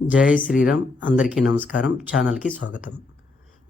జై శ్రీరామ్. అందరికీ నమస్కారం. ఛానల్కి స్వాగతం.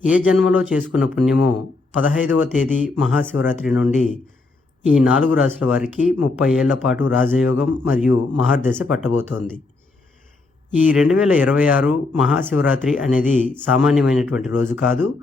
ఏ జన్మలో చేసుకున్న పుణ్యమో పదహైదవ తేదీ మహాశివరాత్రి నుండి ఈ నాలుగు రాశుల వారికి ముప్పై ఏళ్ళ పాటు రాజయోగం మరియు మహర్దశ పట్టబోతోంది. ఈ రెండు వేల ఇరవై ఆరు మహాశివరాత్రి అనేది సామాన్యమైనటువంటి రోజు కాదు.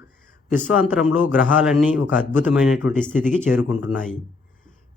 విశ్వాంతరంలో గ్రహాలన్నీ ఒక అద్భుతమైనటువంటి స్థితికి చేరుకుంటున్నాయి.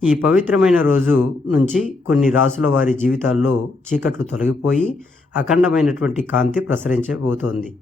ఈ పవిత్రమైన రోజు నుంచి కొన్ని రాసుల వారి జీవితాల్లో చీకట్లు తొలగిపోయి అఖండమైనటువంటి కాంతి ప్రసరించబోతోంది.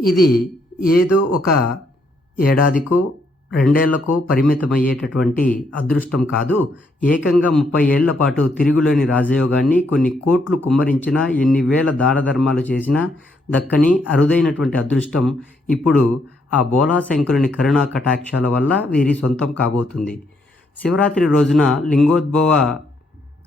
ఇది ఏదో ఒక ఏడాదికో రెండేళ్ళకో పరిమితమయ్యేటటువంటి అదృష్టం కాదు. ఏకంగా ముప్పై ఏళ్ళ పాటు తిరుగులేని రాజయోగాన్ని కొన్ని కోట్లు కుమ్మరించినా ఎన్ని వేల దానధర్మాలు చేసినా దక్కని అరుదైనటువంటి అదృష్టం ఇప్పుడు ఆ బోలాశంకరుని కరుణా కటాక్షాల వల్ల వీరి సొంతం కాబోతుంది. శివరాత్రి రోజున లింగోద్భవ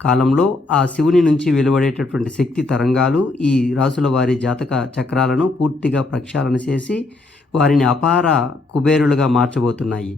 కాలంలో ఆ శివుని నుంచి వెలువడేటటువంటి శక్తి తరంగాలు ఈ రాసుల వారి జాతక చక్రాలను పూర్తిగా ప్రక్షాళన చేసి వారిని అపార కుబేరులుగా మార్చబోతున్నాయి.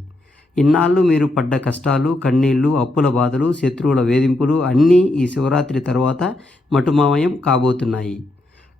ఇన్నాళ్ళు మీరు పడ్డ కష్టాలు కన్నీళ్ళు అప్పుల బాధలు శత్రువుల వేధింపులు అన్నీ ఈ శివరాత్రి తర్వాత మటుమామయం కాబోతున్నాయి.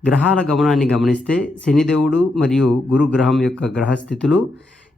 గ్రహాల గమనాన్ని గమనిస్తే శనిదేవుడు మరియు గురుగ్రహం యొక్క గ్రహస్థితులు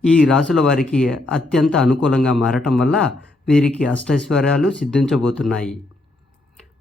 ఈ రాసుల వారికి అత్యంత అనుకూలంగా మారటం వల్ల వీరికి అష్టైశ్వర్యాలు సిద్ధించబోతున్నాయి.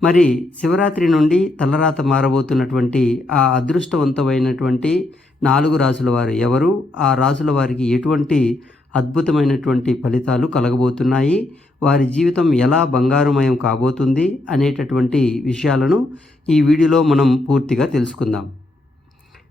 మరి శివరాత్రి నుండి తలరాత మారబోతున్నటువంటి ఆ అదృష్టవంతమైనటువంటి నాలుగు రాసుల వారు ఎవరు? ఆ రాసుల వారికి ఎటువంటి అద్భుతమైనటువంటి ఫలితాలు కలగబోతున్నాయి? వారి జీవితం ఎలా బంగారుమయం కాబోతుంది? అనేటటువంటి విషయాలను ఈ వీడియోలో మనం పూర్తిగా తెలుసుకుందాం.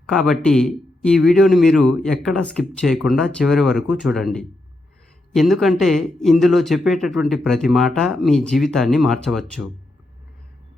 కాబట్టి ఈ వీడియోని మీరు ఎక్కడ స్కిప్ చేయకుండా చివరి వరకు చూడండి. ఎందుకంటే ఇందులో చెప్పేటటువంటి ప్రతి మాట మీ జీవితాన్ని మార్చవచ్చు.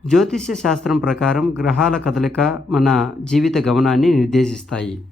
జ్యోతిష్య శాస్త్రం ప్రకారం గ్రహాల కదలిక మన జీవిత గమనాన్ని నిర్దేశిస్తాయి.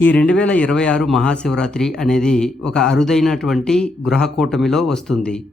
ఈ రెండు వేల ఇరవై ఆరు మహాశివరాత్రి అనేది ఒక అరుదైనటువంటి గృహ కూటమిలో వస్తుంది.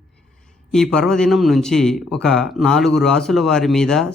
ఈ పర్వదినం నుంచి ఒక నాలుగు రాసుల వారి మీద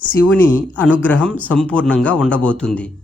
శివుని అనుగ్రహం సంపూర్ణంగా ఉండబోతుంది.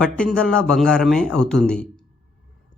పట్టిందల్లా బంగారమే అవుతుంది.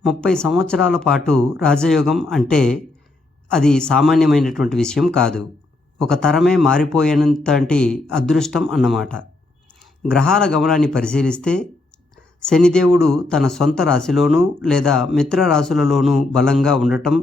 ముప్పై సంవత్సరాల పాటు రాజయోగం అంటే అది సామాన్యమైనటువంటి విషయం కాదు. ఒక తరమే మారిపోయేంతటి అదృష్టం అన్నమాట. గ్రహాల గమనాన్ని పరిశీలిస్తే శనిదేవుడు తన సొంత రాశిలోనూ లేదా మిత్ర రాశులలోనూ బలంగా ఉండటం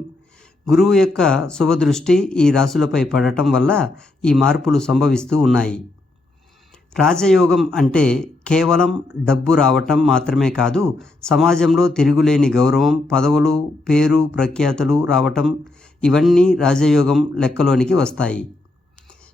గురువు యొక్క శుభదృష్టి ఈ రాశులపై పడటం వల్ల ఈ మార్పులు సంభవిస్తూ ఉన్నాయి. రాజయోగం అంటే కేవలం డబ్బు రావటం మాత్రమే కాదు సమాజంలో తిరుగులేని గౌరవం పదవులు పేరు ప్రఖ్యాతలు రావటం ఇవన్నీ రాజయోగం లెక్కలోనికి వస్తాయి.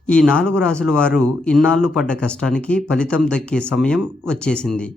ఈ నాలుగు రాసుల వారు ఇన్నాళ్ళు పడ్డ కష్టానికి ఫలితం దక్కే సమయం వచ్చేసింది.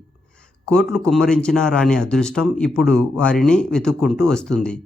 కోట్లు కుమ్మరించినా రాని అదృష్టం ఇప్పుడు వారిని వెతుక్కుంటూ వస్తుంది.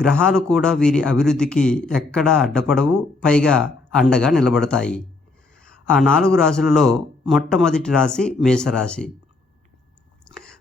గ్రహాలు కూడా వీరి అభివృద్ధికి ఎక్కడా అడ్డపడవు పైగా అండగా నిలబడతాయి. ఆ నాలుగు రాశులలో మొట్టమొదటి రాశి మేషరాశి.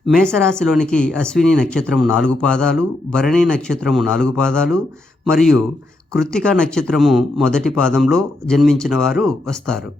మేషరాశిలోనికి అశ్విని నక్షత్రము నాలుగు పాదాలు భరణి నక్షత్రము నాలుగు పాదాలు మరియు కృత్తికా నక్షత్రము మొదటి పాదంలో జన్మించిన వారు వస్తారు.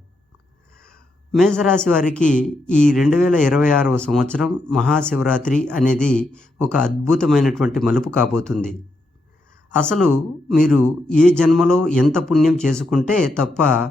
మేషరాశి వారికి ఈ రెండు వేల ఇరవై ఆరవ సంవత్సరం మహాశివరాత్రి అనేది ఒక అద్భుతమైనటువంటి మలుపు కాబోతుంది. అసలు మీరు ఏ జన్మలో ఎంత పుణ్యం చేసుకుంటే తప్ప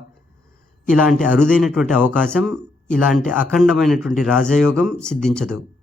ఇలాంటి అరుదైనటువంటి అవకాశం ఇలాంటి అఖండమైనటువంటి రాజయోగం సిద్ధించదు.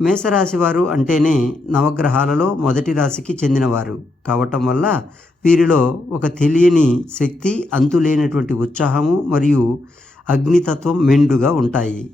మేషరాశి వారు అంటేనే నవగ్రహాలలో మొదటి రాశికి చెందినవారు. కావటం వల్ల వీరిలో ఒక తెలియని శక్తి అంతులేనటువంటి ఉత్సాహము మరియు అగ్నితత్వం మెండుగా ఉంటాయి.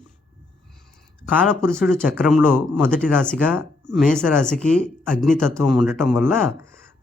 కాలపురుషుడు చక్రంలో మొదటి రాశిగా మేషరాశికి అగ్నితత్వం ఉండటం వల్ల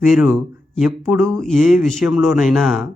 వీరు ఎప్పుడు ఏ విషయంలోనైనా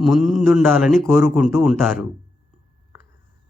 ముందుండాలని కోరుకుంటూ ఉంటారు.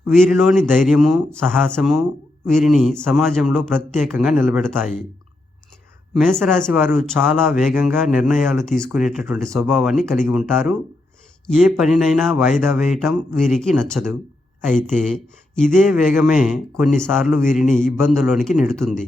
వీరిలోని ధైర్యము సాహసము వీరిని సమాజంలో ప్రత్యేకంగా నిలబెడతాయి. మేషరాశి వారు చాలా వేగంగా నిర్ణయాలు తీసుకునేటటువంటి స్వభావాన్ని కలిగి ఉంటారు. ఏ పనినైనా వాయిదా వేయటం వీరికి నచ్చదు. అయితే ఇదే వేగమే కొన్నిసార్లు వీరిని ఇబ్బందుల్లోనికి నెడుతుంది.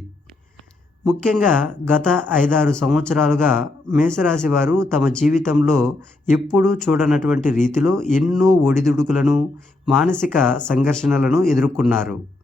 ముఖ్యంగా గత ఐదారు సంవత్సరాలుగా మేషరాశి వారు తమ జీవితంలో ఎప్పుడూ చూడనటువంటి రీతిలో ఎన్నో ఒడిదుడుకులను మానసిక సంఘర్షణలను ఎదుర్కొన్నారు.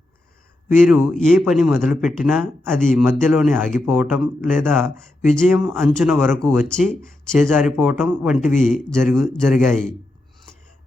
వీరు ఏ పని మొదలుపెట్టినా అది మధ్యలోనే ఆగిపోవటం లేదా విజయం అంచున వరకు వచ్చి చేజారిపోవటం వంటివి జరుగు జరిగాయి.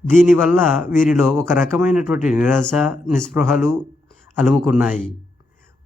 దీనివల్ల వీరిలో ఒక రకమైనటువంటి నిరాశ నిస్పృహలు అలుముకున్నాయి.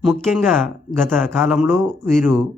ముఖ్యంగా గత కాలంలో వీరు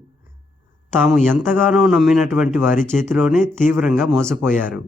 తాము ఎంతగానో నమ్మినటువంటి వారి చేతిలోనే తీవ్రంగా మోసపోయారు.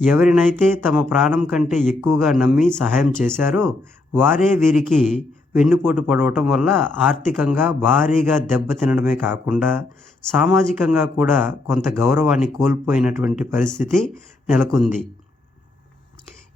ఎవరినైతే తమ ప్రాణం కంటే ఎక్కువగా నమ్మి సహాయం చేశారో వారే వీరికి వెన్నుపోటు పడవటం వల్ల ఆర్థికంగా భారీగా దెబ్బతినడమే కాకుండా సామాజికంగా కూడా కొంత గౌరవాన్ని కోల్పోయినటువంటి పరిస్థితి నెలకొంది.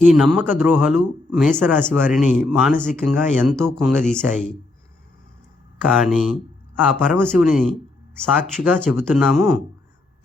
ఈ నమ్మక ద్రోహాలు మేషరాశి వారిని మానసికంగా ఎంతో కుంగదీశాయి. కానీ ఆ పరమశివుని సాక్షిగా చెబుతున్నాము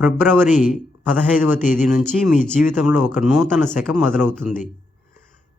ఫిబ్రవరి పదహైదవ తేదీ నుంచి మీ జీవితంలో ఒక నూతన శకం మొదలవుతుంది.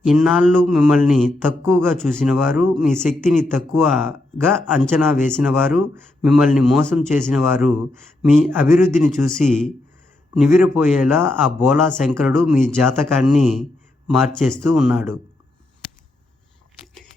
ఇన్నాళ్ళు మిమ్మల్ని తక్కువగా చూసినవారు మీ శక్తిని తక్కువగా అంచనా వేసినవారు మిమ్మల్ని మోసం చేసినవారు మీ అభివృద్ధిని చూసి నివిరిపోయేలా ఆ బోలా శంకరుడు మీ జాతకాన్ని మార్చేస్తూ ఉన్నాడు.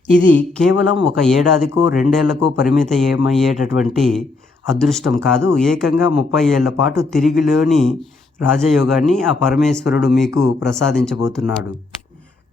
ఇది కేవలం ఒక ఏడాదికో రెండేళ్ళకో పరిమితమయ్యేటటువంటి అదృష్టం కాదు. ఏకంగా ముప్పై ఏళ్ళ పాటు తిరిగిలోని రాజయోగాన్ని ఆ పరమేశ్వరుడు మీకు ప్రసాదించబోతున్నాడు.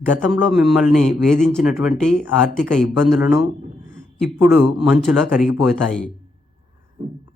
గతంలో మిమ్మల్ని వేధించినటువంటి ఆర్థిక ఇబ్బందులను ఇప్పుడు మంచులా కరిగిపోతాయి.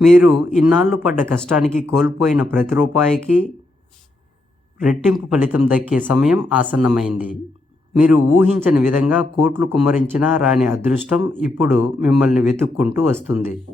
మీరు ఇన్నాళ్ళు పడ్డ కష్టానికి కోల్పోయిన ప్రతి రూపాయికి రెట్టింపు ఫలితం దక్కే సమయం ఆసన్నమైంది. మీరు ఊహించని విధంగా కోట్లు కుమ్మరించినా రాని అదృష్టం ఇప్పుడు మిమ్మల్ని వెతుక్కుంటూ వస్తుంది.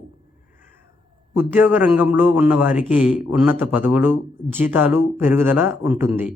ఉద్యోగ రంగంలో ఉన్నవారికి ఉన్నత పదవులు జీతాలు పెరుగుదల ఉంటుంది.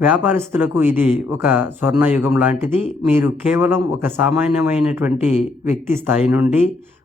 వ్యాపారస్తులకు ఇది ఒక స్వర్ణయుగం లాంటిది. మీరు కేవలం ఒక సామాన్యమైనటువంటి వ్యక్తి స్థాయి నుండి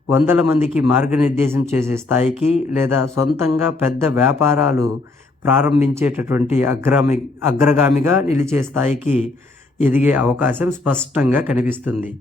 వందల మందికి మార్గనిర్దేశం చేసే స్థాయికి లేదా సొంతంగా పెద్ద వ్యాపారాలు ప్రారంభించేటటువంటి అగ్రామి అగ్రగామిగా నిలిచే స్థాయికి ఎదిగే అవకాశం స్పష్టంగా కనిపిస్తుంది.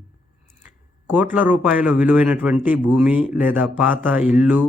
కోట్ల రూపాయల విలువైనటువంటి భూమి లేదా పాత ఇల్లు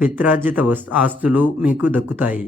పిత్రార్జిత వస్తు ఆస్తులు మీకు దక్కుతాయి.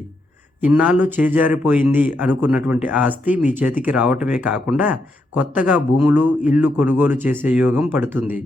ఇన్నాళ్ళు చేజారిపోయింది అనుకున్నటువంటి ఆస్తి మీ చేతికి రావటమే కాకుండా కొత్తగా భూములు ఇల్లు కొనుగోలు చేసే యోగం పడుతుంది.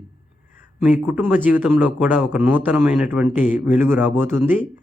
మీ కుటుంబ జీవితంలో కూడా ఒక నూతనమైనటువంటి వెలుగు రాబోతుంది.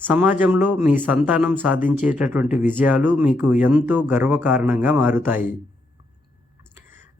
సమాజంలో మీ సంతానం సాధించేటటువంటి విజయాలు మీకు ఎంతో గర్వకారణంగా మారుతాయి.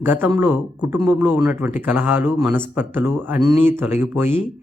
గతంలో కుటుంబంలో ఉన్నటువంటి కలహాలు మనస్పర్ధలు అన్నీ తొలగిపోయి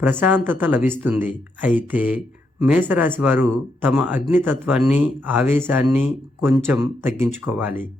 ప్రశాంతత లభిస్తుంది. అయితే మేషరాశి వారు తమ అగ్నితత్వాన్ని ఆవేశాన్ని కొంచెం తగ్గించుకోవాలి.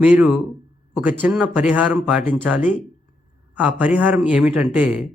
మీరు ఒక చిన్న పరిహారం పాటించాలి. ఆ పరిహారం ఏమిటంటే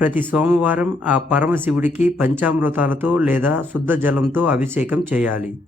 ప్రతి సోమవారం ఆ పరమశివుడికి పంచామృతాలతో లేదా శుద్ధ జలంతో అభిషేకం చేయాలి.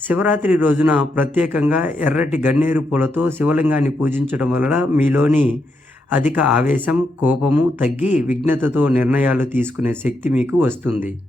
శివరాత్రి రోజున ప్రత్యేకంగా ఎర్రటి గన్నేరు పూలతో శివలింగాన్ని పూజించడం వలన మీలోని అధిక ఆవేశం కోపము తగ్గి విఘ్నతతో నిర్ణయాలు తీసుకునే శక్తి మీకు వస్తుంది.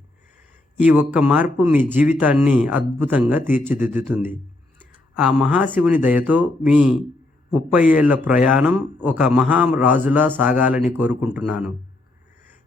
ఈ ఒక్క మార్పు మీ జీవితాన్ని అద్భుతంగా తీర్చిదిద్దుతుంది. ఆ మహాశివుని దయతో మీ ముప్పై ఏళ్ళ ప్రయాణం ఒక మహారాజులా సాగాలని కోరుకుంటున్నాను.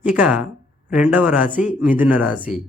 ఇక రెండవ రాశి మిథున రాశి.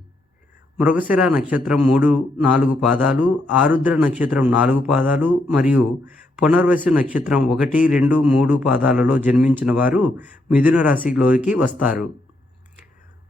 మృగశిర నక్షత్రం మూడు నాలుగు పాదాలు ఆరుద్ర నక్షత్రం నాలుగు పాదాలు మరియు పునర్వసు నక్షత్రం ఒకటి రెండు మూడు పాదాలలో జన్మించిన వారు మిథున రాశిలోకి వస్తారు.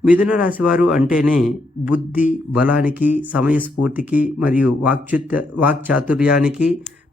మిథున రాశి వారు అంటేనే బుద్ధి బలానికి సమయస్ఫూర్తికి మరియు వాక్చుత్య వాక్చాతుర్యానికి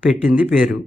పెట్టింది పేరు.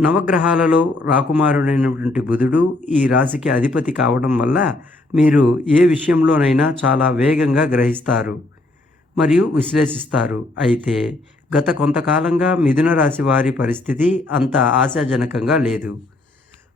నవగ్రహాలలో రాకుమారుడైనటువంటి బుధుడు ఈ రాశికి అధిపతి కావడం వల్ల మీరు ఏ విషయంలోనైనా చాలా వేగంగా గ్రహిస్తారు మరియు విశ్లేషిస్తారు. అయితే గత కొంతకాలంగా మిథున రాశి వారి పరిస్థితి అంత ఆశాజనకంగా లేదు.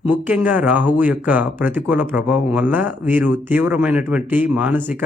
ముఖ్యంగా రాహువు యొక్క ప్రతికూల ప్రభావం వల్ల వీరు తీవ్రమైనటువంటి మానసిక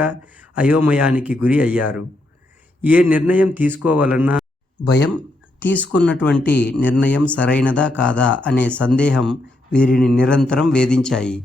అయోమయానికి గురి అయ్యారు. ఏ నిర్ణయం తీసుకోవాలన్నా భయం తీసుకున్నటువంటి నిర్ణయం సరైనదా కాదా అనే సందేహం వీరిని నిరంతరం వేధించాయి.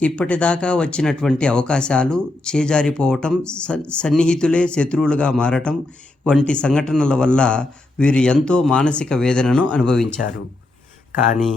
ఇప్పటిదాకా వచ్చినటువంటి అవకాశాలు చేజారిపోవటం సన్నిహితులే శత్రువులుగా మారటం వంటి సంఘటనల వల్ల వీరు ఎంతో మానసిక వేదనను అనుభవించారు. కానీ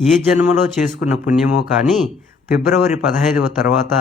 ఏ జన్మలో చేసుకున్న పుణ్యమో కానీ ఫిబ్రవరి పదహైదవ తర్వాత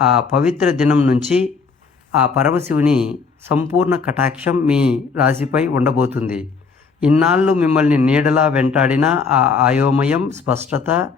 ఆ పవిత్ర దినం నుంచి ఆ పరమశివుని సంపూర్ణ కటాక్షం మీ రాశిపై ఉండబోతుంది. ఇన్నాళ్ళు మిమ్మల్ని నీడలా వెంటాడిన ఆ ఆయోమయం స్పష్టత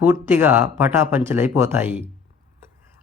పూర్తిగా పటాపంచలైపోతాయి.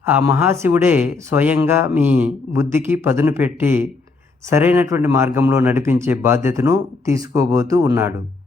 ఆ మహాశివుడే స్వయంగా మీ బుద్ధికి పదును పెట్టి సరైనటువంటి మార్గంలో నడిపించే బాధ్యతను తీసుకోబోతూ ఉన్నాడు.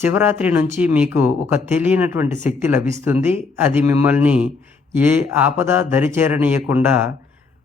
శివరాత్రి నుంచి మీకు ఒక తెలియనటువంటి శక్తి లభిస్తుంది. అది మిమ్మల్ని ఏ ఆపద దరిచేరనీయకుండా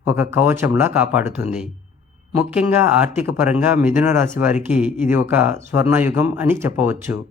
ఒక కవచంలా కాపాడుతుంది. ముఖ్యంగా ఆర్థిక పరంగా మిథున రాశి వారికి ఇది ఒక స్వర్ణయుగం అని చెప్పవచ్చు.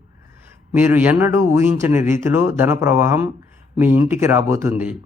మీరు ఎన్నడూ ఊహించని రీతిలో ధన ప్రవాహం మీ ఇంటికి రాబోతుంది.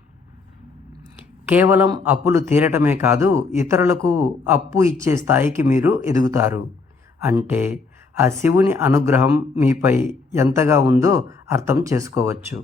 కేవలం అప్పులు తీరటమే కాదు ఇతరులకు అప్పు ఇచ్చే స్థాయికి మీరు ఎదుగుతారు. అంటే ఆ శివుని అనుగ్రహం మీపై ఎంతగా ఉందో అర్థం చేసుకోవచ్చు.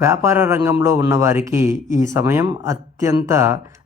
వ్యాపార రంగంలో ఉన్నవారికి ఈ సమయం అత్యంత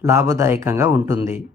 లాభదాయకంగా ఉంటుంది.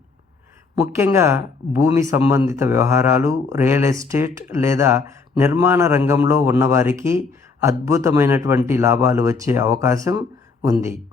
ముఖ్యంగా భూమి సంబంధిత వ్యవహారాలు రియల్ ఎస్టేట్ లేదా నిర్మాణ రంగంలో ఉన్నవారికి అద్భుతమైనటువంటి లాభాలు వచ్చే అవకాశం ఉంది.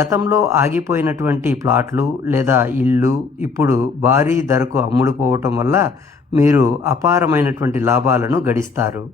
గతంలో ఆగిపోయినటువంటి ప్లాట్లు లేదా ఇల్లు ఇప్పుడు భారీ ధరకు అమ్ముడుపోవటం వల్ల మీరు అపారమైనటువంటి లాభాలను గడిస్తారు.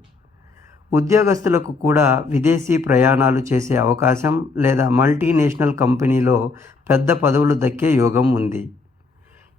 ఉద్యోగస్తులకు కూడా విదేశీ ప్రయాణాలు చేసే అవకాశం లేదా మల్టీనేషనల్ కంపెనీలో పెద్ద పదవులు దక్కే యోగం ఉంది.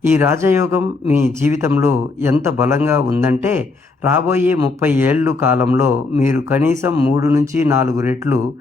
ఈ రాజయోగం మీ జీవితంలో ఎంత బలంగా ఉందంటే రాబోయే ముప్పై ఏళ్ళు కాలంలో మీరు కనీసం మూడు నుంచి నాలుగు రెట్లు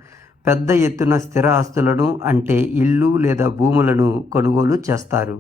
పెద్ద ఎత్తున స్థిర ఆస్తులను అంటే ఇల్లు లేదా భూములను కొనుగోలు చేస్తారు.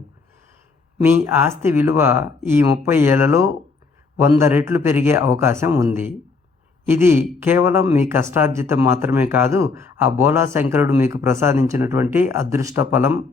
మీ ఆస్తి విలువ ఈ ముప్పై ఏళ్ళలో వంద రెట్లు పెరిగే అవకాశం ఉంది. ఇది కేవలం మీ కష్టార్జితం మాత్రమే కాదు ఆ బోలా శంకరుడు మీకు ప్రసాదించినటువంటి అదృష్ట ఫలం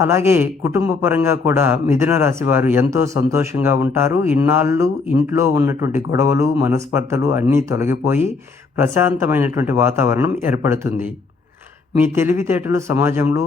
అలాగే కుటుంబ పరంగా కూడా మిథున రాశి వారు ఎంతో సంతోషంగా ఉంటారు. ఇన్నాళ్ళు ఇంట్లో ఉన్నటువంటి గొడవలు మనస్పర్ధలు అన్నీ తొలగిపోయి ప్రశాంతమైనటువంటి వాతావరణం ఏర్పడుతుంది. మీ తెలివితేటలు సమాజంలో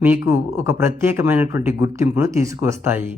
మీకు ఒక ప్రత్యేకమైనటువంటి గుర్తింపును తీసుకువస్తాయి.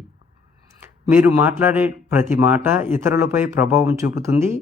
మీరు మాట్లాడే ప్రతి మాట ఇతరులపై ప్రభావం చూపుతుంది.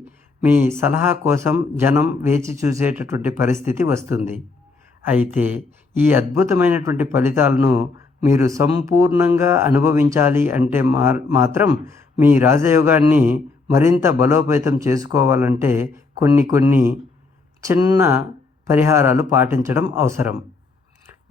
మీ సలహా కోసం జనం వేచి చూసేటటువంటి పరిస్థితి వస్తుంది. అయితే ఈ అద్భుతమైనటువంటి ఫలితాలను మీరు సంపూర్ణంగా అనుభవించాలి అంటే మా మాత్రం మీ రాజయోగాన్ని మరింత బలోపేతం చేసుకోవాలంటే కొన్ని కొన్ని చిన్న పరిహారాలు పాటించడం అవసరం.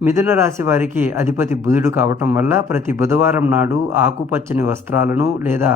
మిథున రాశి వారికి అధిపతి బుధుడు కావటం వల్ల ప్రతి బుధవారం నాడు ఆకుపచ్చని వస్త్రాలను లేదా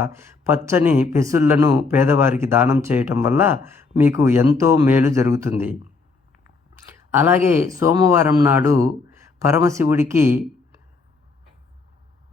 పచ్చని పెసుళ్ళను పేదవారికి దానం చేయటం వల్ల మీకు ఎంతో మేలు జరుగుతుంది. అలాగే సోమవారం నాడు పరమశివుడికి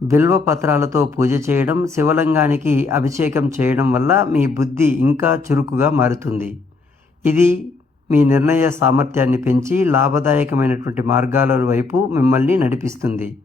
బిల్వ పత్రాలతో పూజ చేయడం శివలింగానికి అభిషేకం చేయడం వల్ల మీ బుద్ధి ఇంకా చురుకుగా మారుతుంది. ఇది మీ నిర్ణయ సామర్థ్యాన్ని పెంచి లాభదాయకమైనటువంటి మార్గాల వైపు మిమ్మల్ని నడిపిస్తుంది.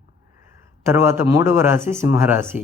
తర్వాత మూడవ రాశి సింహరాశి.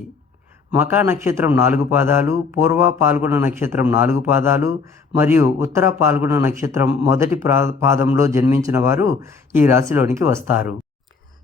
మకా నక్షత్రం నాలుగు పాదాలు పూర్వ పాల్గొన నక్షత్రం నాలుగు పాదాలు మరియు ఉత్తర పాల్గొన నక్షత్రం మొదటి ప్రా పాదంలో జన్మించిన వారు ఈ రాశిలోనికి వస్తారు.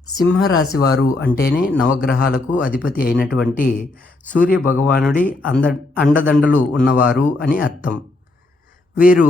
సింహరాశి వారు అంటేనే నవగ్రహాలకు అధిపతి అయినటువంటి సూర్య భగవానుడి అంద అండదండలు ఉన్నవారు అని అర్థం. వీరు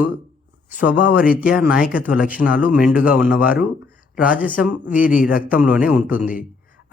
స్వభావరీత్యా నాయకత్వ లక్షణాలు మెండుగా ఉన్నవారు రాజసం వీరి రక్తంలోనే ఉంటుంది.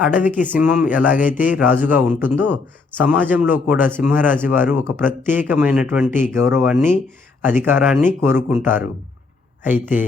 అడవికి సింహం ఎలాగైతే రాజుగా ఉంటుందో సమాజంలో కూడా సింహరాశి వారు ఒక ప్రత్యేకమైనటువంటి గౌరవాన్ని అధికారాన్ని కోరుకుంటారు. అయితే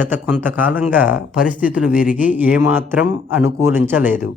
గత కొంతకాలంగా పరిస్థితులు వీరికి ఏమాత్రం అనుకూలించలేదు.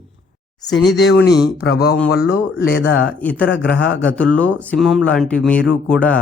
శనిదేవుని ప్రభావం వల్ల లేదా ఇతర గ్రహ గతుల్లో సింహం లాంటి మీరు కూడా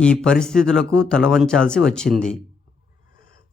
ఈ పరిస్థితులకు తలవంచాల్సి వచ్చింది.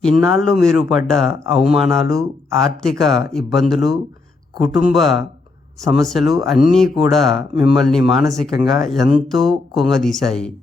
ఇన్నాళ్ళు మీరు పడ్డ అవమానాలు ఆర్థిక ఇబ్బందులు కుటుంబ సమస్యలు అన్నీ కూడా మిమ్మల్ని మానసికంగా ఎంతో కొంగదీశాయి.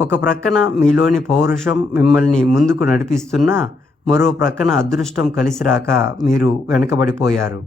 ఒక ప్రక్కన మీలోని పౌరుషం మిమ్మల్ని ముందుకు నడిపిస్తున్నా మరో ప్రక్కన అదృష్టం కలిసి రాక మీరు వెనకబడిపోయారు.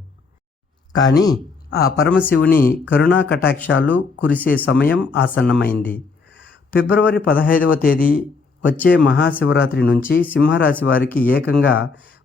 కానీ ఆ పరమశివుని కరుణా కటాక్షాలు కురిసే సమయం ఆసన్నమైంది. ఫిబ్రవరి పదహైదవ తేదీ వచ్చే మహాశివరాత్రి నుంచి సింహరాశి వారికి ఏకంగా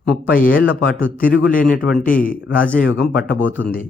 ముప్పై ఏళ్ళ పాటు తిరుగులేనటువంటి రాజయోగం పట్టబోతుంది.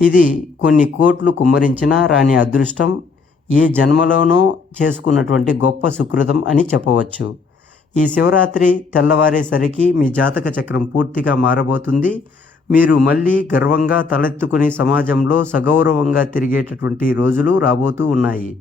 ఇది కొన్ని కోట్లు కుమ్మరించినా రాని అదృష్టం ఏ జన్మలోనో చేసుకున్నటువంటి గొప్ప సుకృతం అని చెప్పవచ్చు. ఈ శివరాత్రి తెల్లవారేసరికి మీ జాతక చక్రం పూర్తిగా మారబోతుంది. మీరు మళ్ళీ గర్వంగా తలెత్తుకుని సమాజంలో సగౌరవంగా తిరిగేటటువంటి రోజులు రాబోతూ ఉన్నాయి.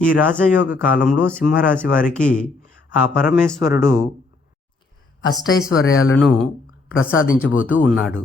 ఈ రాజయోగ కాలంలో సింహరాశి వారికి ఆ పరమేశ్వరుడు అష్టైశ్వర్యాలను ప్రసాదించబోతూ ఉన్నాడు.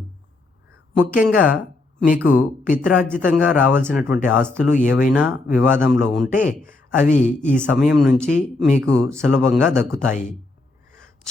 ముఖ్యంగా మీకు పిత్రార్జితంగా రావాల్సినటువంటి ఆస్తులు ఏవైనా వివాదంలో ఉంటే అవి ఈ సమయం నుంచి మీకు సులభంగా దక్కుతాయి.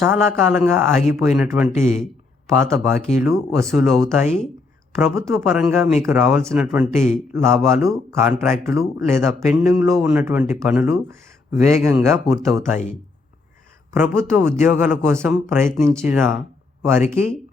చాలా కాలంగా ఆగిపోయినటువంటి పాత బాకీలు వసూలు అవుతాయి. ప్రభుత్వ పరంగా మీకు రావాల్సినటువంటి లాభాలు కాంట్రాక్టులు లేదా పెండింగ్లో ఉన్నటువంటి పనులు వేగంగా పూర్తవుతాయి. ప్రభుత్వ ఉద్యోగాల కోసం ప్రయత్నించిన వారికి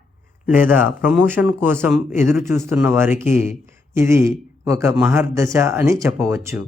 లేదా ప్రమోషన్ కోసం ఎదురు చూస్తున్న వారికి ఇది ఒక మహర్దశ అని చెప్పవచ్చు.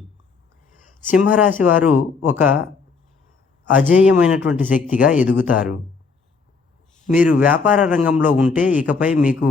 సింహరాశి వారు ఒక అజేయమైనటువంటి శక్తిగా ఎదుగుతారు. మీరు వ్యాపార రంగంలో ఉంటే ఇకపై మీకు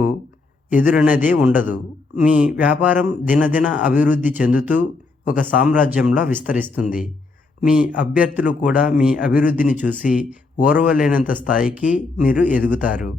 ఎదురనేదే ఉండదు. మీ వ్యాపారం దినదిన అభివృద్ధి చెందుతూ ఒక సామ్రాజ్యంలా విస్తరిస్తుంది. మీ అభ్యర్థులు కూడా మీ అభివృద్ధిని చూసి ఓర్వలేనంత స్థాయికి మీరు ఎదుగుతారు.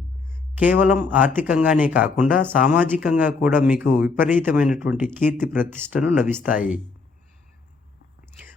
కేవలం ఆర్థికంగానే కాకుండా సామాజికంగా కూడా మీకు విపరీతమైనటువంటి కీర్తి ప్రతిష్టలు లభిస్తాయి.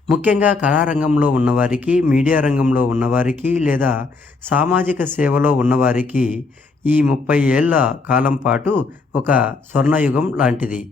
ముఖ్యంగా కళారంగంలో ఉన్నవారికి మీడియా రంగంలో ఉన్నవారికి లేదా సామాజిక సేవలో ఉన్నవారికి ఈ ముప్పై ఏళ్ళ కాలం పాటు ఒక స్వర్ణయుగం లాంటిది.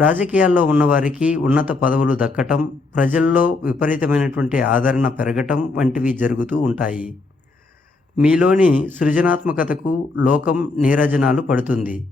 రాజకీయాల్లో ఉన్నవారికి ఉన్నత పదవులు దక్కటం ప్రజల్లో విపరీతమైనటువంటి ఆదరణ పెరగటం వంటివి జరుగుతూ ఉంటాయి. మీలోని సృజనాత్మకతకు లోకం నీరజనాలు పడుతుంది.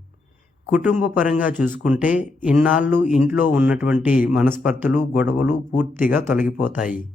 కుటుంబ పరంగా చూసుకుంటే ఇన్నాళ్ళు ఇంట్లో ఉన్నటువంటి మనస్పర్ధలు గొడవలు పూర్తిగా తొలగిపోతాయి.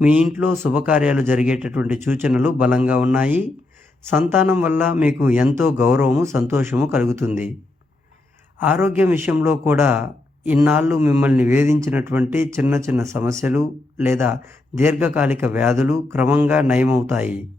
మీ ఇంట్లో శుభకార్యాలు జరిగేటటువంటి సూచనలు బలంగా ఉన్నాయి. సంతానం వల్ల మీకు ఎంతో గౌరవము సంతోషము కలుగుతుంది. ఆరోగ్యం విషయంలో కూడా ఇన్నాళ్ళు మిమ్మల్ని వేధించినటువంటి చిన్న చిన్న సమస్యలు లేదా దీర్ఘకాలిక వ్యాధులు క్రమంగా నయమవుతాయి.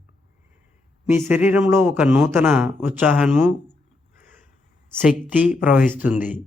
మీ శరీరంలో ఒక నూతన ఉత్సాహము శక్తి ప్రవహిస్తుంది.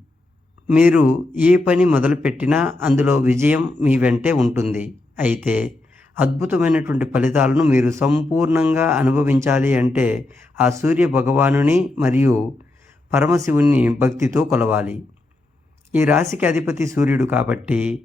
మీరు ఏ పని మొదలుపెట్టినా అందులో విజయం మీ వెంటే ఉంటుంది. అయితే అద్భుతమైనటువంటి ఫలితాలను మీరు సంపూర్ణంగా అనుభవించాలి అంటే ఆ సూర్య భగవానుని మరియు పరమశివుని భక్తితో కొలవాలి. ఈ రాశికి అధిపతి సూర్యుడు కాబట్టి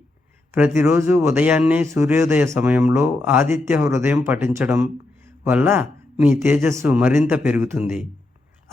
ప్రతిరోజు ఉదయాన్నే సూర్యోదయ సమయంలో ఆదిత్య హృదయం పఠించడం వల్ల మీ తేజస్సు మరింత పెరుగుతుంది.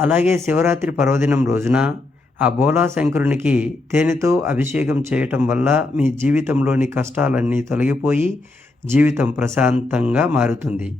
అలాగే శివరాత్రి పర్వదినం రోజున ఆ బోలా శంకరునికి తేనెతో అభిషేకం చేయటం వల్ల మీ జీవితంలోని కష్టాలన్నీ తొలగిపోయి జీవితం ప్రశాంతంగా మారుతుంది.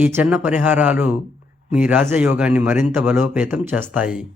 ఈ చిన్న పరిహారాలు మీ రాజయోగాన్ని మరింత బలోపేతం చేస్తాయి.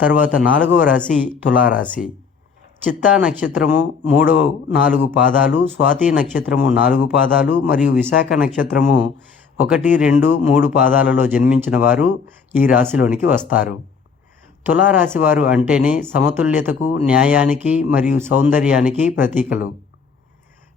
తర్వాత నాలుగవ రాశి తులారాశి. చిత్తా నక్షత్రము మూడవ నాలుగు పాదాలు స్వాతి నక్షత్రము నాలుగు పాదాలు మరియు విశాఖ నక్షత్రము ఒకటి రెండు మూడు పాదాలలో జన్మించిన వారు ఈ రాశిలోనికి వస్తారు. తులారాశి వారు అంటేనే సమతుల్యతకు న్యాయానికి మరియు సౌందర్యానికి ప్రతీకలు.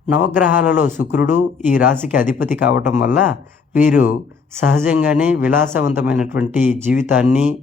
నవగ్రహాలలో శుక్రుడు ఈ రాశికి అధిపతి కావటం వల్ల వీరు సహజంగానే విలాసవంతమైనటువంటి జీవితాన్ని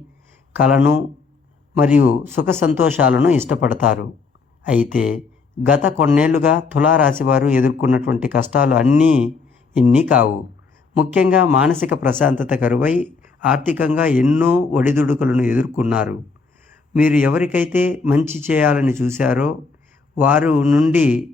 కలను మరియు సుఖ సంతోషాలను ఇష్టపడతారు. అయితే గత కొన్నేళ్ళుగా తులారాశి వారు ఎదుర్కొన్నటువంటి కష్టాలు అన్నీ ఇన్ని కావు. ముఖ్యంగా మానసిక ప్రశాంతత కరువై ఆర్థికంగా ఎన్నో ఒడిదుడుకులను ఎదుర్కొన్నారు. మీరు ఎవరికైతే మంచి చేయాలని చూశారో వారు నుండి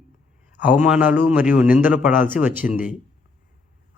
అవమానాలు మరియు నిందలు పడాల్సి వచ్చింది.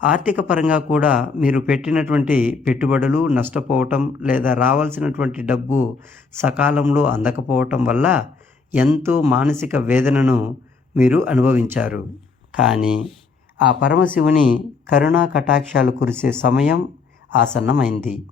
ఆర్థిక పరంగా కూడా మీరు పెట్టినటువంటి పెట్టుబడులు నష్టపోవటం లేదా రావాల్సినటువంటి డబ్బు సకాలంలో అందకపోవటం వల్ల ఎంతో మానసిక వేదనను మీరు అనుభవించారు. కానీ ఆ పరమశివుని కరుణా కటాక్షాలు కురిసే సమయం ఆసన్నమైంది.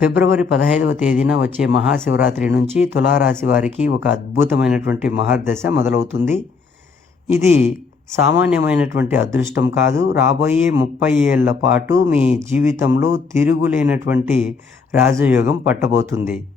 ఫిబ్రవరి పదహైదవ తేదీన వచ్చే మహాశివరాత్రి నుంచి తులారాశి వారికి ఒక అద్భుతమైనటువంటి మహర్దశ మొదలవుతుంది. ఇది సామాన్యమైనటువంటి అదృష్టం కాదు. రాబోయే ముప్పై ఏళ్ళ పాటు మీ జీవితంలో తిరుగులేనటువంటి రాజయోగం పట్టబోతుంది.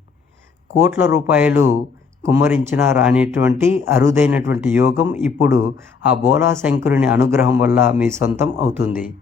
కోట్ల రూపాయలు కుమ్మరించిన రానిటువంటి అరుదైనటువంటి యోగం ఇప్పుడు ఆ బోలా శంకరుని అనుగ్రహం వల్ల మీ సొంతం అవుతుంది.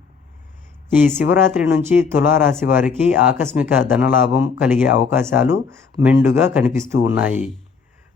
ఈ శివరాత్రి నుంచి తులారాశి వారికి ఆకస్మిక ధనలాభం కలిగే అవకాశాలు మెండుగా కనిపిస్తూ ఉన్నాయి.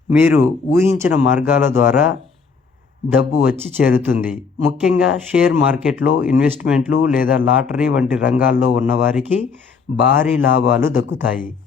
మీరు ఊహించిన మార్గాల ద్వారా డబ్బు వచ్చి చేరుతుంది. ముఖ్యంగా షేర్ మార్కెట్లో ఇన్వెస్ట్మెంట్లు లేదా లాటరీ వంటి రంగాల్లో ఉన్నవారికి భారీ లాభాలు దక్కుతాయి.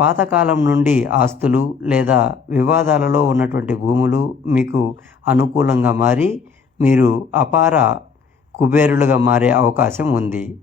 పాతకాలం నుండి ఆస్తులు లేదా వివాదాలలో ఉన్నటువంటి భూములు మీకు అనుకూలంగా మారి మీరు అపార కుబేరులుగా మారే అవకాశం ఉంది.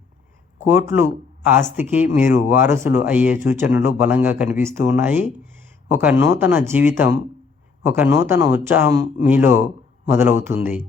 కోట్లు ఆస్తికి మీరు వారసులు అయ్యే సూచనలు బలంగా కనిపిస్తూ ఉన్నాయి. ఒక నూతన జీవితం ఒక నూతన ఉత్సాహం మీలో మొదలవుతుంది.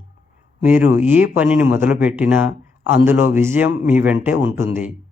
మీరు ఏ పనిని మొదలుపెట్టినా అందులో విజయం మీ వెంటే ఉంటుంది.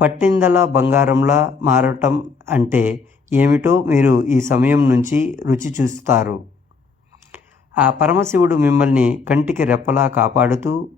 పట్టిందల బంగారంలా మారటం అంటే ఏమిటో మీరు ఈ సమయం నుంచి రుచి చూస్తారు. ఆ పరమశివుడు మిమ్మల్ని కంటికి రెప్పలా కాపాడుతూ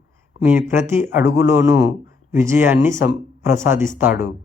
మీ ప్రతి అడుగులోనూ విజయాన్ని సం ప్రసాదిస్తాడు.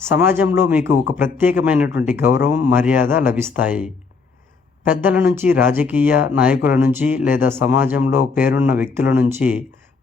సమాజంలో మీకు ఒక ప్రత్యేకమైనటువంటి గౌరవం మర్యాద లభిస్తాయి. పెద్దల నుంచి రాజకీయ నాయకుల నుంచి లేదా సమాజంలో పేరున్న వ్యక్తుల నుంచి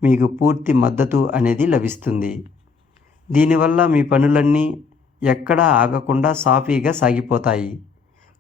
మీకు పూర్తి మద్దతు అనేది లభిస్తుంది. దీనివల్ల మీ పనులన్నీ ఎక్కడా ఆగకుండా సాఫీగా సాగిపోతాయి.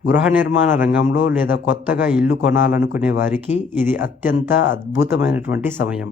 గృహ నిర్మాణ రంగంలో లేదా కొత్తగా ఇల్లు కొనాలనుకునే వారికి ఇది అత్యంత అద్భుతమైనటువంటి సమయం.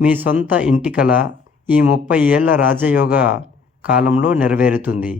మీ సొంత ఇంటికల ఈ ముప్పై ఏళ్ళ రాజయోగ కాలంలో నెరవేరుతుంది.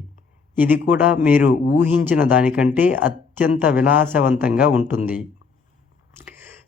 ఇది కూడా మీరు ఊహించిన దానికంటే అత్యంత విలాసవంతంగా ఉంటుంది.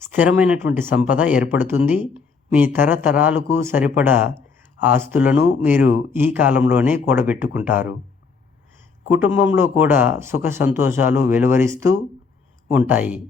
స్థిరమైనటువంటి సంపద ఏర్పడుతుంది. మీ తరతరాలకు సరిపడా ఆస్తులను మీరు ఈ కాలంలోనే కూడబెట్టుకుంటారు. కుటుంబంలో కూడా సుఖ సంతోషాలు వెలువరిస్తూ ఉంటాయి.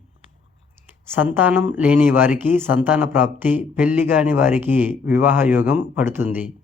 సంతానం లేని వారికి సంతాన ప్రాప్తి పెళ్ళి కాని వారికి వివాహయోగం పడుతుంది.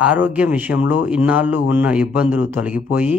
ఆరోగ్యం విషయంలో ఇన్నాళ్ళు ఉన్న ఇబ్బందులు తొలగిపోయి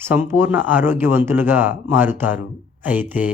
సంపూర్ణ ఆరోగ్యవంతులుగా మారుతారు. అయితే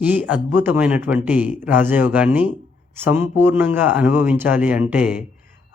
ఈ అద్భుతమైనటువంటి రాజయోగాన్ని సంపూర్ణంగా అనుభవించాలి అంటే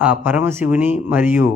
ఆ పరమశివుని మరియు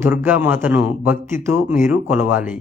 దుర్గామాతను భక్తితో మీరు కొలవాలి.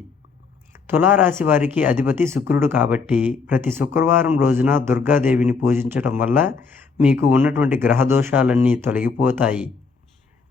తులారాశి వారికి అధిపతి శుక్రుడు కాబట్టి ప్రతి శుక్రవారం రోజున దుర్గాదేవిని పూజించడం వల్ల మీకు ఉన్నటువంటి గ్రహదోషాలన్నీ తొలగిపోతాయి.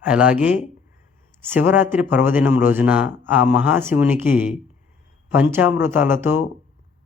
అలాగే శివరాత్రి పర్వదినం రోజున ఆ మహాశివునికి పంచామృతాలతో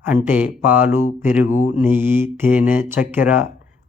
అంటే పాలు పెరుగు నెయ్యి తేనె చక్కెర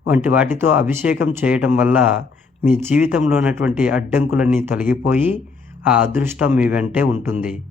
వంటి వాటితో అభిషేకం చేయటం వల్ల మీ జీవితంలో ఉన్నటువంటి అడ్డంకులన్నీ తొలగిపోయి ఆ అదృష్టం మీ వెంటే ఉంటుంది.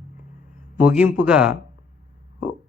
ముగింపుగా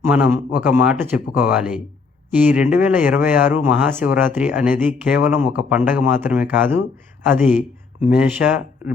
మనం ఒక మాట చెప్పుకోవాలి. ఈ రెండు వేల ఇరవై ఆరు మహాశివరాత్రి అనేది కేవలం ఒక పండగ మాత్రమే కాదు అది మేష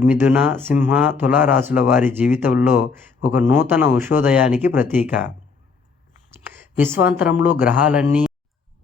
మిథున సింహ తులారాశుల వారి జీవితంలో ఒక నూతన ఉషోదయానికి ప్రతీక. విశ్వాంతరంలో గ్రహాలన్నీ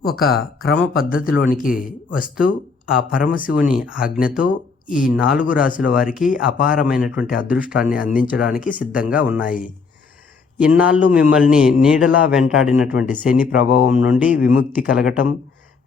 ఒక క్రమ పద్ధతిలోనికి వస్తూ ఆ పరమశివుని ఆజ్ఞతో ఈ నాలుగు రాశుల వారికి అపారమైనటువంటి అదృష్టాన్ని అందించడానికి సిద్ధంగా ఉన్నాయి. ఇన్నాళ్ళు మిమ్మల్ని నీడలా వెంటాడినటువంటి శని ప్రభావం నుండి విముక్తి కలగటం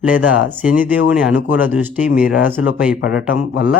లేదా శనిదేవుని అనుకూల దృష్టి మీ రాశులపై పడటం వల్ల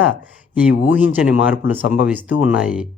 ఈ ఊహించని మార్పులు సంభవిస్తూ ఉన్నాయి.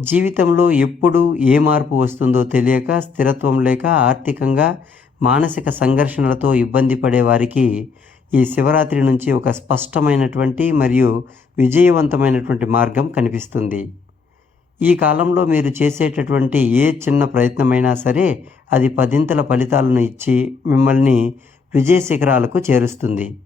జీవితంలో ఎప్పుడు ఏ మార్పు వస్తుందో తెలియక స్థిరత్వం లేక ఆర్థికంగా మానసిక సంఘర్షణలతో ఇబ్బంది పడే వారికి ఈ శివరాత్రి నుంచి ఒక స్పష్టమైనటువంటి మరియు విజయవంతమైనటువంటి మార్గం కనిపిస్తుంది. ఈ కాలంలో మీరు చేసేటటువంటి ఏ చిన్న ప్రయత్నమైనా సరే అది పదింతల ఫలితాలను ఇచ్చి మిమ్మల్ని విజయ శిఖరాలకు చేరుస్తుంది.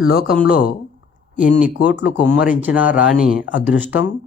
లోకంలో ఎన్ని కోట్లు కుమ్మరించినా రాని అదృష్టం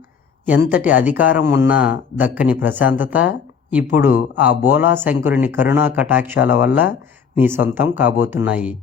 ఎంతటి అధికారం ఉన్నా దక్కని ప్రశాంతత ఇప్పుడు ఆ బోలా శంకరుని కరుణా కటాక్షాల వల్ల మీ సొంతం కాబోతున్నాయి.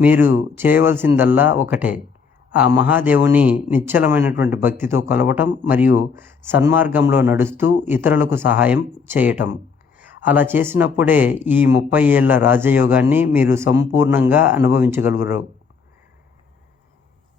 మీరు చేయవలసిందల్లా ఒకటే ఆ మహాదేవుని నిశ్చలమైనటువంటి భక్తితో కొలవటం మరియు సన్మార్గంలో నడుస్తూ ఇతరులకు సహాయం చేయటం. అలా చేసినప్పుడే ఈ ముప్పై ఏళ్ళ రాజయోగాన్ని మీరు సంపూర్ణంగా అనుభవించగలుగురు.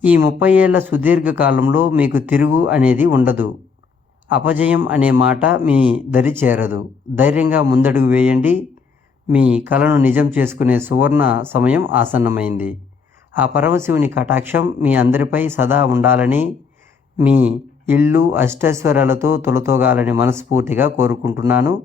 ఈ ముప్పై ఏళ్ళ సుదీర్ఘ కాలంలో మీకు తిరుగు అనేది ఉండదు. అపజయం అనే మాట మీ దరి చేరదు. ధైర్యంగా ముందడుగు వేయండి. మీ కలను నిజం చేసుకునే సువర్ణ సమయం ఆసన్నమైంది. ఆ పరమశివుని కటాక్షం మీ అందరిపై సదా ఉండాలని మీ ఇల్లు అష్టైశ్వర్యాలతో తొలతోగాలని మనస్ఫూర్తిగా కోరుకుంటున్నాను.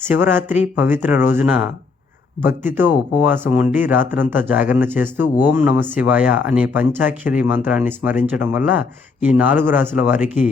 శివరాత్రి పవిత్ర రోజున భక్తితో ఉపవాసం ఉండి రాత్రంతా జాగరణ చేస్తూ ఓం నమ శివాయ అనే పంచాక్షరి మంత్రాన్ని స్మరించడం వల్ల ఈ నాలుగు రాసుల వారికి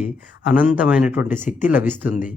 అనంతమైనటువంటి శక్తి లభిస్తుంది.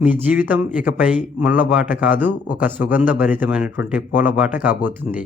మీ జీవితం ఇకపై ముళ్ళబాట కాదు ఒక సుగంధభరితమైనటువంటి పూలబాట కాబోతుంది.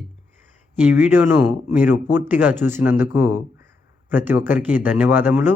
ఈ వీడియోను మీరు పూర్తిగా చూసినందుకు ప్రతి ఒక్కరికి ధన్యవాదములు.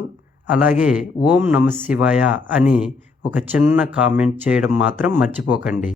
అలాగే ఓం నమ శివాయ అని ఒక చిన్న కామెంట్ చేయడం మాత్రం మర్చిపోకండి.